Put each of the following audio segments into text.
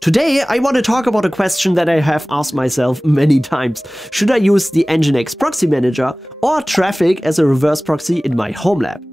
Today, I want to talk about a question that I have asked myself many times. Should I use the Nginx Proxy Manager or Traefik as a reverse proxy in my home lab?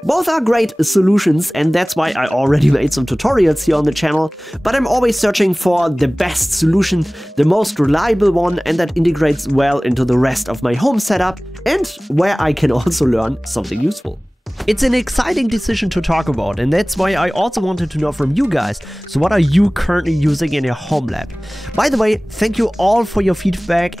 Both are great solutions and that's why I already made some tutorials here on the channel, but I'm always searching for the best solution, the most reliable one and that integrates well into the rest of my home setup and where I can also learn something useful. It's an exciting decision to talk about and that's why I also wanted to know from you guys, so what are you currently using in your home lab? By the way, thank you all for your feedback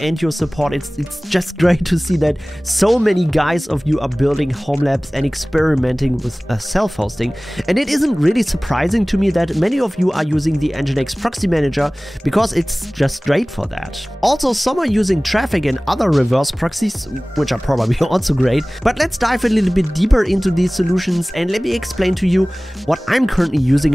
and your support, it's, it's just great to see that so many guys of you are building home labs and experimenting with uh, self-hosting and it isn't really surprising to me that many of you are using the Nginx Proxy Manager because it's just great for that. Also some are using Traefik and other reverse proxies, which are probably also great, but let's dive a little bit deeper into these solutions and let me explain to you what I'm currently using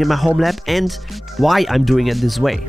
in my home lab and why I'm doing it this way.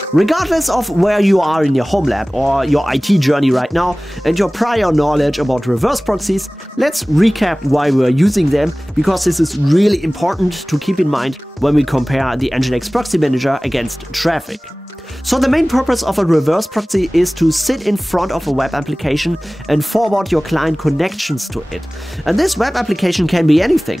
Regardless of where you are in your home lab or your IT journey right now and your prior knowledge about reverse proxies, let's recap why we're using them because this is really important to keep in mind when we compare the Nginx Proxy Manager against Traefik. So the main purpose of a reverse proxy is to sit in front of a web application and forward your client connections to it. And this web application can be anything.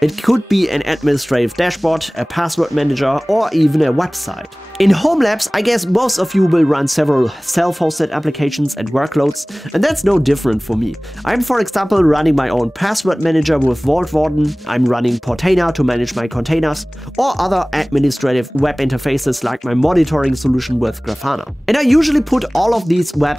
It could be an administrative dashboard, a password manager, or even a website. In Home Labs, I guess most of you will run several self-hosted applications and workloads, and that's no different for me. I'm for example running my own password manager with Vaultwarden, I'm running Portainer to manage my containers, or other administrative web interfaces like my monitoring solution with Grafana. And I usually put all of these web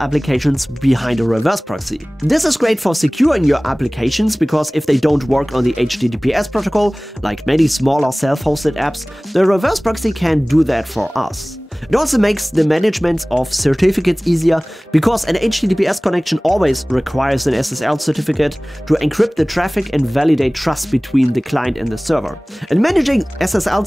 applications behind a reverse proxy. This is great for securing your applications because if they don't work on the HTTPS protocol, like many smaller self-hosted apps, the reverse proxy can do that for us us. It also makes the management of certificates easier because an HTTPS connection always requires an SSL certificate to encrypt the traffic and validate trust between the client and the server. And managing SSL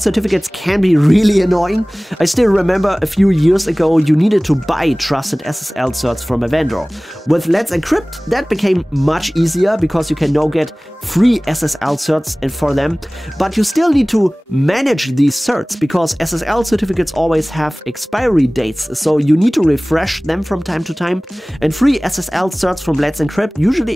certificates can be really annoying. I still remember a few years ago you needed to buy trusted SSL certs from a vendor. With Let's Encrypt that became much easier because you can now get free SSL certs for them, but you still need to manage these certs because SSL certificates always have expiry dates, so you need to refresh them from time to time. And free SSL certs from Let's Encrypt usually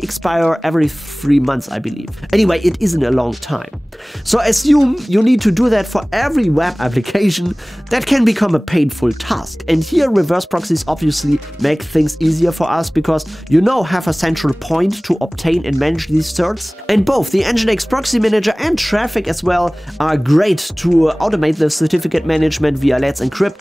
expire every three months, I believe. Anyway, it isn't a long time. So assume you need to do that for every web application. That can become a painful task. And here reverse proxies obviously make things easier for us because you now have a central point to obtain and manage these certs. And both the Nginx Proxy Manager and Traefik as well are great to automate the certificate management via Let's Encrypt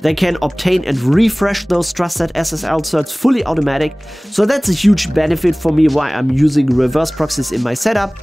they can obtain and refresh those trusted SSL certs fully automatic. So that's a huge benefit for me why I'm using reverse proxies in my setup.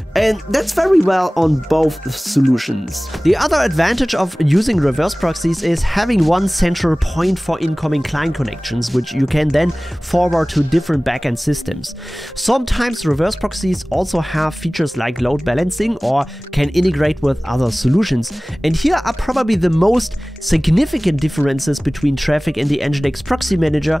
And that's very well on both solutions. The other advantage of using reverse proxies is having one central point for incoming client connections, which you can then forward to different backend systems. Sometimes reverse proxies also have features like load balancing or can integrate with other solutions. And here are probably the most significant differences between Traefik and the Nginx Proxy Manager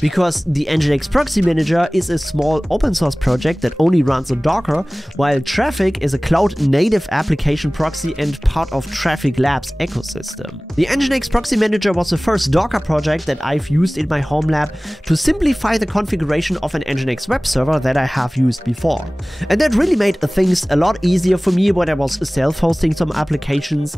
because the Nginx Proxy Manager is a small open source project that only runs on Docker, while Traefik is a cloud native application proxy and part of Traefik Labs ecosystem. The Nginx Proxy Manager was the first Docker project that I've used in my home lab to simplify the configuration of an Nginx web server that I have used before. And that really made things a lot easier for me when I was self-hosting some applications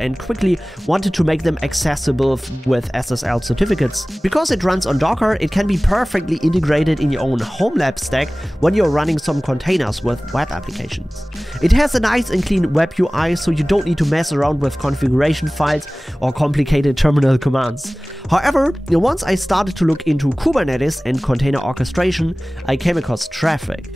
and quickly wanted to make them accessible with SSL certificates. Because it runs on Docker, it can be perfectly integrated in your own home lab stack when you're running some containers with web applications. It has a nice and clean web UI, so you don't need to mess around with configuration files or complicated terminal commands. However, once I started to look into Kubernetes and container orchestration, I came across Traefik.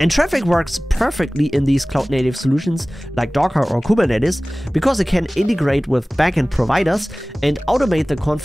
And Traefik works perfectly in these cloud-native solutions like Docker or Kubernetes because it can integrate with backend providers and automate the configuration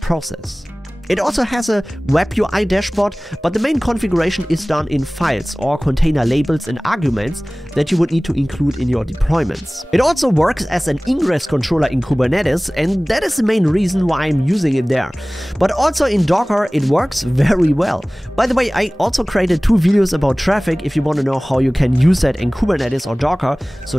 process. It also has a web UI dashboard, but the main configuration is done in files or container labels and arguments that you would need to include in your deployments. It also works as an ingress controller in Kubernetes, and that is the main reason why I'm using it there. But also in Docker, it works very well. By the way, I also created two videos about Traefik if you want to know how you can use that in Kubernetes or Docker, so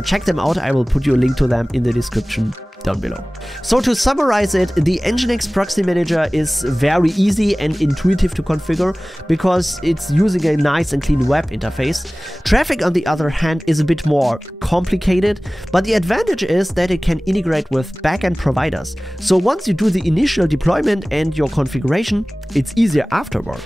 check them out, I will put you a link to them in the description down below. So to summarize it, the Nginx Proxy Manager is very easy and intuitive to configure because it's using a nice and clean web interface. Traefik, on the other hand is a bit more complicated, but the advantage is that it can integrate with backend providers. So once you do the initial deployment and your configuration, it's easier afterward.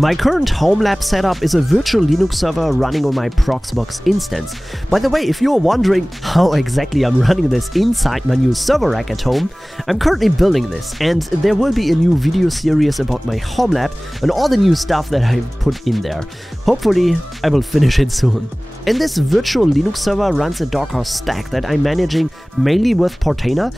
My current home lab setup is a virtual Linux server running on my Proxmox instance. By the way, if you're wondering how exactly I'm running this inside my new server rack at home, I'm currently building this and there will be a new video series about my home lab and all the new stuff that I've put in there. Hopefully, I will finish it soon. And this virtual Linux server runs a Docker stack that I'm managing mainly with Portainer,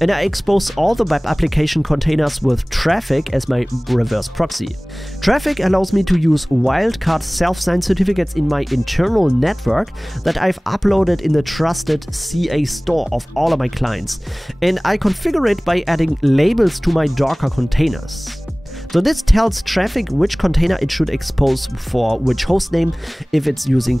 and I expose all the web application containers with Traefik as my reverse proxy. Traefik allows me to use wildcard self-signed certificates in my internal network that I've uploaded in the trusted CA store of all of my clients, and I configure it by adding labels to my Docker containers. So this tells Traefik which container it should expose for which hostname, if it's using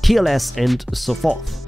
TLS and so forth.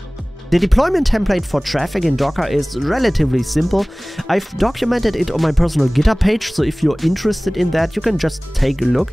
The deployment template for Traefik in Docker is relatively simple. I've documented it on my personal GitHub page, so if you're interested in that, you can just take a look.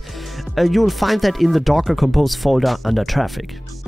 Uh, you'll find that in the Docker Compose folder under Traefik.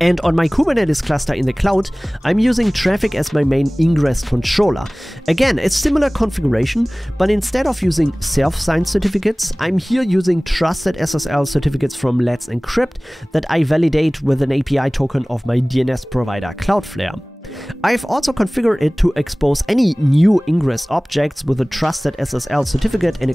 And on my Kubernetes cluster in the cloud, I'm using Traefik as my main ingress controller. Again, a similar configuration, but instead of using self-signed certificates, I'm here using trusted SSL certificates from Let's Encrypt that I validate with an API token of my DNS provider Cloudflare. I've also configured it to expose any new ingress objects with a trusted SSL certificate and a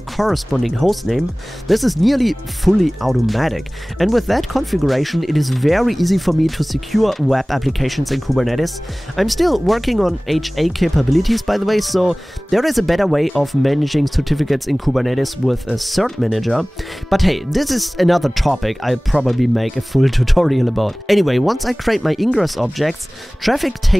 corresponding hostname. This is nearly fully automatic. And with that configuration, it is very easy for me to secure web applications in Kubernetes. I'm still working on HA capabilities, by the way, so there is a better way of managing certificates in Kubernetes with a cert manager. But hey, this is another topic I'll probably make a full tutorial about. Anyway, once I create my ingress objects, Traefik takes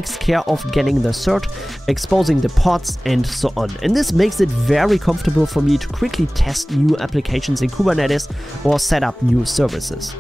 takes care of getting the cert, exposing the pods and so on. And this makes it very comfortable for me to quickly test new applications in Kubernetes or set up new services.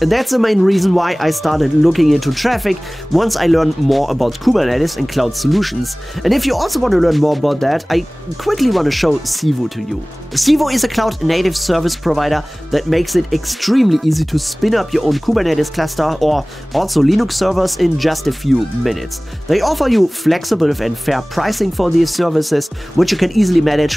And that's the main reason why I started looking into Traefik once I learned more about Kubernetes and cloud solutions. And if you also want to learn more about that, I quickly want to show Civo to you. Civo is a cloud native service provider that makes it extremely easy to spin up your own Kubernetes cluster or also Linux servers in just a few minutes. They offer you flexible and fair pricing for these services, which you can easily manage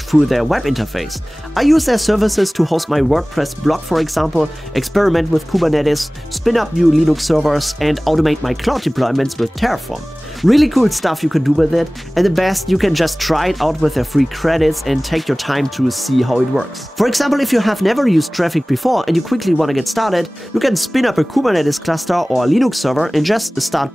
through their web interface. I use their services to host my WordPress blog, for example, experiment with Kubernetes, spin up new Linux servers, and automate my cloud deployments with Terraform. Really cool stuff you can do with it, and the best, you can just try it out with their free credits and take your time to see how it works. For example, if you have never used Traefik before and you quickly want to get started, you can spin up a Kubernetes cluster or a Linux server and just start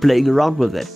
playing around with it.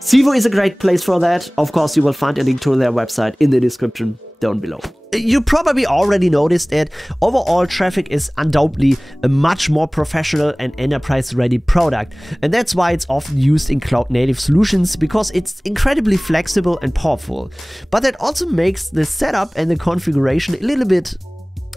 Civo is a great place for that. Of course, you will find a link to their website in the description down below. You probably already noticed it. Overall, Traefik is undoubtedly a much more professional and enterprise-ready product. And that's why it's often used in cloud-native solutions, because it's incredibly flexible and powerful. But that also makes the setup and the configuration a little bit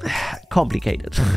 complicated.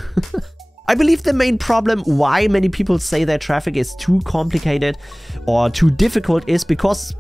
I believe the main problem why many people say that Traefik is too complicated or too difficult is because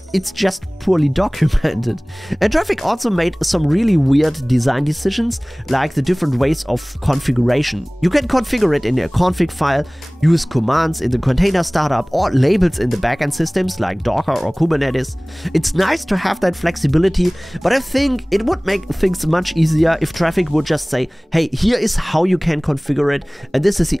it's just poorly documented. And Traefik also made some really weird design decisions, like the different ways of configuration. You can configure it in a config file, use commands in the container startup, or labels in the backend systems like Docker or Kubernetes. It's nice to have that flexibility, but I think it would make things much easier if Traefik would just say, hey, here is how you can configure it, and this is the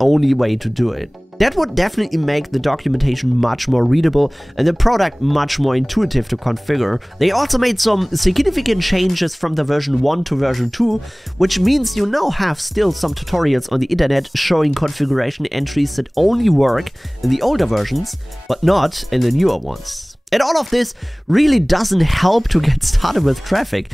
only way to do it. That would definitely make the documentation much more readable and the product much more intuitive to configure. They also made some significant changes from the version 1 to version 2, which means you now have still some tutorials on the internet showing configuration entries that only work in the older versions, but not in the newer ones. And all of this really doesn't help to get started with Traefik.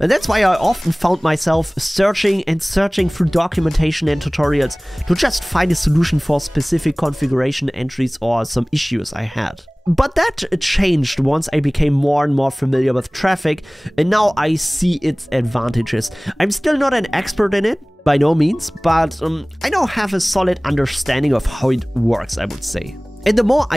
And that's why I often found myself searching and searching through documentation and tutorials to just find a solution for specific configuration entries or some issues I had. But that changed once I became more and more familiar with Traefik and now I see its advantages. I'm still not an expert in it, by no means, but um, I now have a solid understanding of how it works, I would say. And the more I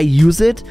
use it,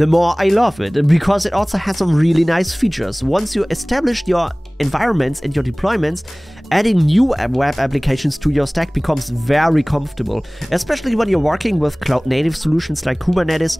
the more I love it because it also has some really nice features. Once you establish your environments and your deployments, adding new web applications to your stack becomes very comfortable, especially when you're working with cloud native solutions like Kubernetes.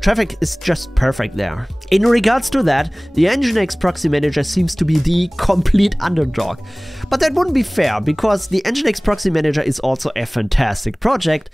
Traefik is just perfect there. In regards to that, the Nginx Proxy Manager seems to be the complete underdog. But that wouldn't be fair, because the Nginx Proxy Manager is also a fantastic project.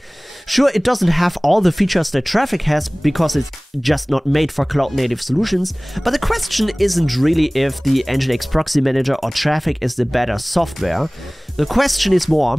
Sure, it doesn't have all the features that Traefik has, because it's just not made for cloud native solutions, but the question isn't really if the Nginx Proxy Manager or Traefik is the better software. The question is more,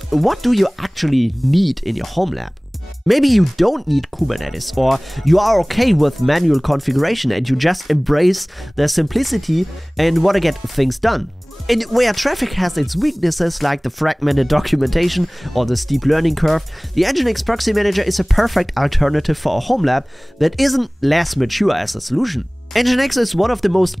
what do you actually need in your home lab? Maybe you don't need Kubernetes or you are okay with manual configuration and you just embrace the simplicity and want to get things done. And where Traefik has its weaknesses like the fragmented documentation or the steep learning curve, the Nginx Proxy Manager is a perfect alternative for a home lab that isn't less mature as a solution. Nginx is one of the most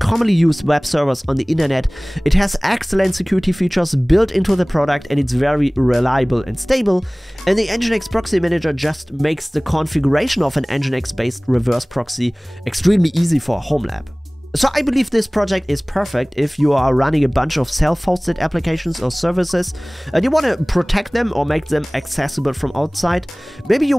commonly used web servers on the internet. It has excellent security features built into the product and it's very reliable and stable. And the Nginx Proxy Manager just makes the configuration of an Nginx based reverse proxy extremely easy for a home lab. So I believe this project is perfect if you are running a bunch of self-hosted applications or services and you want to protect them or make them accessible from outside. Maybe you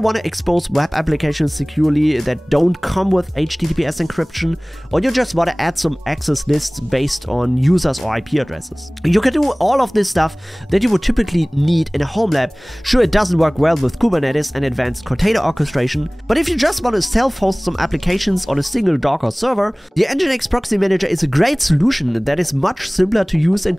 want to expose web applications securely that don't come with HTTPS encryption or you just want to add some access lists based on users or IP addresses. You can do all of this stuff that you would typically need in a home lab. Sure, it doesn't work well with Kubernetes and advanced container orchestration, but if you just want to self-host some applications on a single Docker server, the Nginx Proxy Manager is a great solution that is much simpler to use and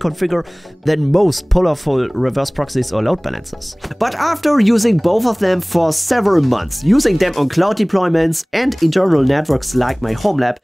configure than most powerful reverse proxies or load balancers. But after using both of them for several months, using them on cloud deployments and internal networks like my home lab,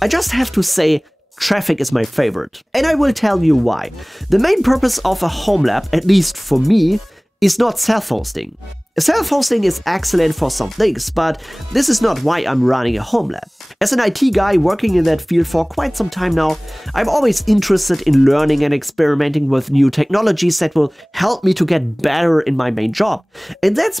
I just have to say Traefik is my favorite. And I will tell you why. The main purpose of a home lab, at least for me, is not self-hosting. Self-hosting is excellent for some things, but this is not why I'm running a home lab. As an IT guy working in that field for quite some time now, I'm always interested in learning and experimenting with new technologies that will help me to get better in my main job. And that's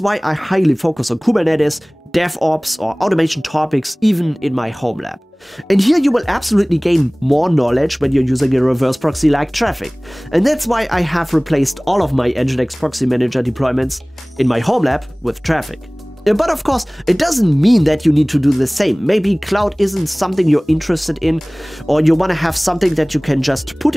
why I highly focus on Kubernetes, DevOps or automation topics even in my home lab. And here you will absolutely gain more knowledge when you're using a reverse proxy like Traefik. And that's why I have replaced all of my Nginx Proxy Manager deployments in my home lab with Traefik. But of course, it doesn't mean that you need to do the same. Maybe cloud isn't something you're interested in, or you want to have something that you can just put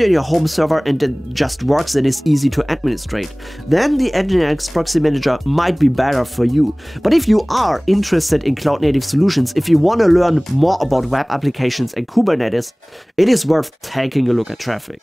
in your home server and it just works and is easy to administrate. Then the Nginx Proxy Manager might be better for you. But if you are interested in cloud native solutions, if you want to learn more about web applications and Kubernetes, it is worth taking a look at Traefik.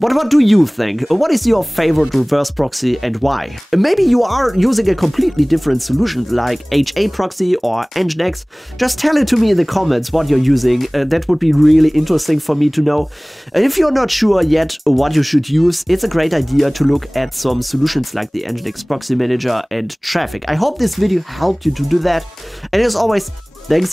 But what do you think? What is your favorite reverse proxy and why? Maybe you are using a completely different solution like HAProxy or Nginx. Just tell it to me in the comments what you're using. Uh, that would be really interesting for me to know. And if you're not sure yet what you should use, it's a great idea to look at some solutions like the Nginx Proxy Manager and Traefik. I hope this video helped you to do that. And as always, thanks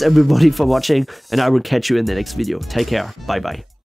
everybody for watching and I will catch you in the next video. Take care. Bye bye.